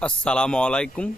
আসসালামু আলাইকুম।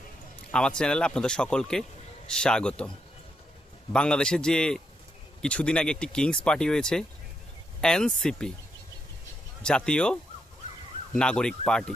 আমার চ্যানেলে আপনাদের সকলকে স্বাগত। বাংলাদেশে যে কিছুদিন আগে একটি কিংস পার্টি হয়েছে, এনসিপি, জাতীয় নাগরিক পার্টি।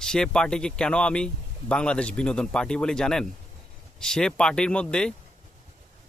সে পার্টিকে কেন আমি বাংলাদেশ বিনোদন পার্টি বলে জানেন? সে পার্টির মধ্যে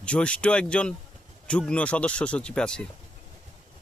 জ্যেষ্ঠ একজন যুগ্ম সদস্য সচিব আছে।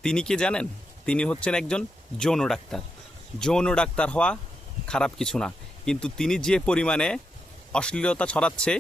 তিনি কি জানেন? তিনি হচ্ছেন একজন যৌন ডাক্তার। যৌন ডাক্তার হওয়া খারাপ কিছু না। কিন্তু তিনি যে পরিমাণে অশ্লীলতা ছড়াচ্ছে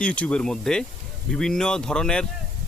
ইউটিউবের মধ্যে, বিভিন্ন ধরনের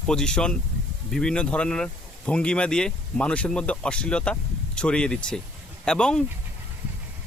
পজিশন বিভিন্ন ধরনের ভঙ্গিমা দিয়ে মানুষের মধ্যে অশ্লীলতা ছড়িয়ে দিচ্ছে। এবং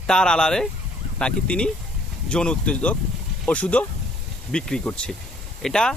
তার আলারে নাকি তিনি যৌন উত্তেজক ওষুধও বিক্রি করছে। এটা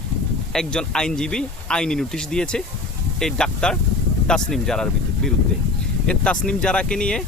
একজন আইনজীবী আইনি নোটিশ দিয়েছে এই ডাক্তার তাসনিম জারার বিরু- বিরুদ্ধে। এর তাসনিম জারাকে নিয়ে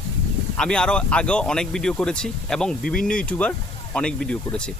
আমি আরও আগেও অনেক ভিডিও করেছি এবং বিভিন্ন ইউটিউবার অনেক ভিডিও করেছি।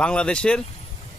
বাংলাদেশের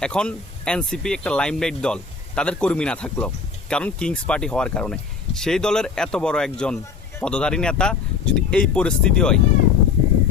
এখন এনসিপি একটা লাইমলাইট দল, তাদের কর্মী না থাকল কারণ কিংস পার্টি হওয়ার কারণে। সেই দলের এত বড় একজন পদধারী নেতা যদি এই পরিস্থিতি হয়,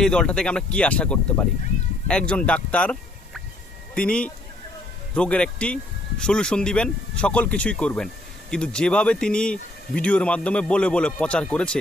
এই দলটা থেকে আমরা কি আশা করতে পারি? একজন ডাক্তার, তিনি রোগের একটি সলিউশন দিবেন, সকল কিছুই করবেন। কিন্তু যেভাবে তিনি ভিডিওর মাধ্যমে বলে বলে প্রচার করেছে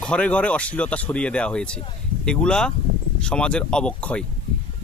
ঘরে ঘরে অশ্লীলতা সরিয়ে দেওয়া হয়েছে। এগুলা সমাজের অবক্ষয়।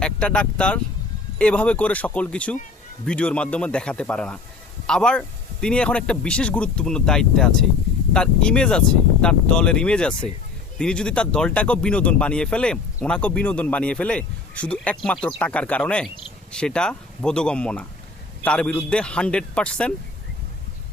একটা ডাক্তার এভাবে করে সকল কিছু ভিডিওর মাধ্যমে দেখাতে পারে না। আবার তিনি এখন একটা বিশেষ গুরুত্বপূর্ণ দায়িত্বে আছে। তার ইমেজ আছে, তার দলের ইমেজ আছে। তিনি যদি তার দলটাকেও বিনোদন বানিয়ে ফেলে, ওনাকেও বিনোদন বানিয়ে ফেলে, শুধু একমাত্র টাকার কারণে সেটা বোধগম্য না। তার বিরুদ্ধে হান্ড্রেড পারসেন্ট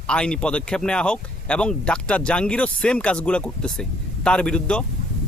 আইনি পদক্ষেপ নেওয়া হোক এবং ডাক্তার জাহাঙ্গীরও সেম কাজগুলো করতেছে। তার বিরুদ্ধে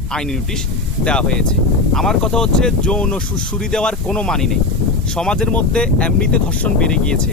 আইনি নোটিশ দেওয়া হয়েছে। আমার কথা হচ্ছে, যৌন সুশুরি দেওয়ার কোনো মানি নেই। সমাজের মধ্যে এমনিতে ধর্ষণ বেড়ে গিয়েছে।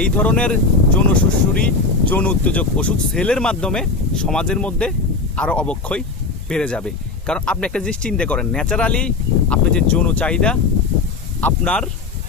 এই ধরনের যৌন সুশুরি যৌন উত্তেজক ওষুধ সেলের মাধ্যমে সমাজের মধ্যে আরও অবক্ষয় বেড়ে যাবে। কারণ আপনি একটা জিনিস চিন্তা করেন, ন্যাচারালি আপনি যে যৌন চাহিদা আপনার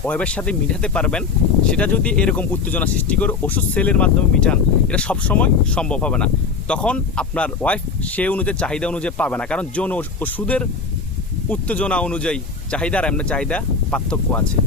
ওয়েবের সাথে মিটাতে পারবেন, সেটা যদি এরকম উত্তেজনা সৃষ্টি করে ওষুধ সেলের মাধ্যমে মিটান এটা সবসময় সম্ভব হবে না। তখন আপনার ওয়াইফ সে অনুযায়ী চাহিদা অনুযায়ী পাবে না। কারণ যৌন ওষ- ওষুধের উত্তেজনা অনুযায়ী চাহিদা আর এমনি চাহিদা পার্থক্য আছে।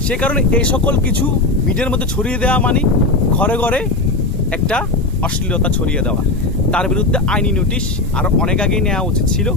সে কারণে এই সকল কিছু মিডিয়ার মধ্যে ছড়িয়ে দেওয়া মানে ঘরে ঘরে একটা অশ্লীলতা ছড়িয়ে দেওয়া। তার বিরুদ্ধে আইনি নোটিশ আরও অনেক আগেই নেওয়া উচিত ছিল।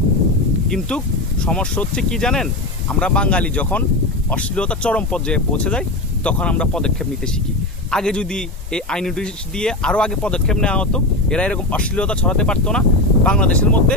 কিন্তু সমস্যা হচ্ছে কি জানেন? আমরা বাঙালি যখন অশ্লীলতা চরম পর্যায়ে পৌঁছে যায় তখন আমরা পদক্ষেপ নিতে শিখি। আগে যদি এই আইন নোটিশ দিয়ে আরও আগে পদক্ষেপ নেওয়া হতো, এরা এরকম অশ্লীলতা ছড়াতে পারতো না। বাংলাদেশের মধ্যে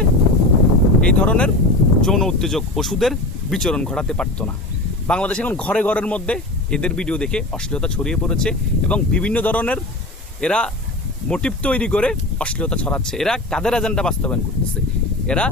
এই ধরনের যৌন উত্তেজক ওষুধের বিচরণ ঘটাতে পারতো না। বাংলাদেশে এখন ঘরে ঘরের মধ্যে এদের ভিডিও দেখে অশ্লীলতা ছড়িয়ে পড়েছে এবং বিভিন্ন ধরনের এরা মোটিভ তৈরি করে অশ্লীলতা ছড়াচ্ছে। এরা কাদের এজেন্ডা বাস্তবায়ন করতেছে? এরা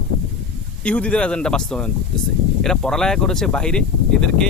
ইহুদিদের এজেন্ডা বাস্তবায়ন করতেছে। এরা পড়ালেখা করেছে বাইরে এদেরকে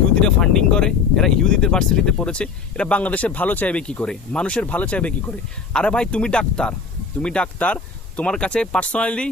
ইহুদিরা ফান্ডিং করে, এরা ইহুদিদের ভার্সিটিতে পড়েছে, এরা বাংলাদেশের ভালো চাইবে কি করে? মানুষের ভালো চাইবে কি করে? আরে ভাই, তুমি ডাক্তার তুমি ডাক্তার, তোমার কাছে পার্সোনালি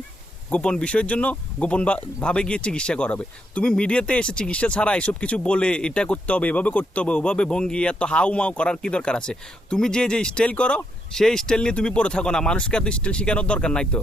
গোপন বিষয়ের জন্য গোপন ভাবে গিয়ে চিকিৎসা করাবে। তুমি মিডিয়াতে এসে চিকিৎসা ছাড়া এসব কিছু বলে, এটা করতে হবে, এভাবে করতে হবে, ওভাবে ভঙ্গি, এত হাউ মাউ করার কি দরকার আছে? তুমি যে যে স্টাইল করো, সেই স্টাইল নিয়ে তুমি পড়ে থাকো না। মানুষকে এত স্টাইল শেখানোর দরকার নাই তো।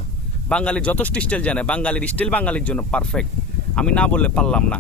বাঙালি যথেষ্ট স্টাইল জানে, বাঙালির স্টাইল বাঙালির জন্য পারফেক্ট আমি না বললে পারলাম না।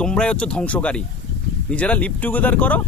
তোমরাই হচ্ছে ধ্বংসকারী। নিজেরা লিভ টুগেদার করো,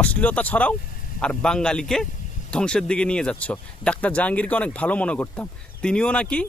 অশ্লীলতা ছড়াও, আর বাঙালিকে ধ্বংসের দিকে নিয়ে যাচ্ছ। ডাক্তার জাহাঙ্গীরকে অনেক ভালো মনে করতাম। তিনিও নাকি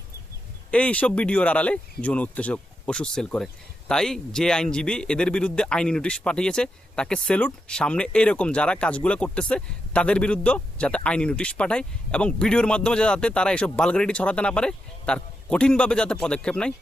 এই সব ভিডিওর আড়ালে যৌন উত্তেজক, ওষুধ সেল করে। তাই যে আইনজীবী এদের বিরুদ্ধে আইনি নোটিশ পাঠিয়েছে, তাকে সেলুট। সামনে এরকম যারা কাজগুলো করতেছে, তাদের বিরুদ্ধে যাতে আইনি নোটিশ পাঠায় এবং ভিডিওর মাধ্যমে যাতে তারা এসব বালগারিটি ছড়াতে না পারে, তার কঠিনভাবে যাতে পদক্ষেপ নেয়,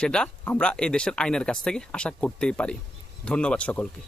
সেটা আমরা এই দেশের আইনের কাছ থেকে আশা করতেই পারি। ধন্যবাদ সকলকে।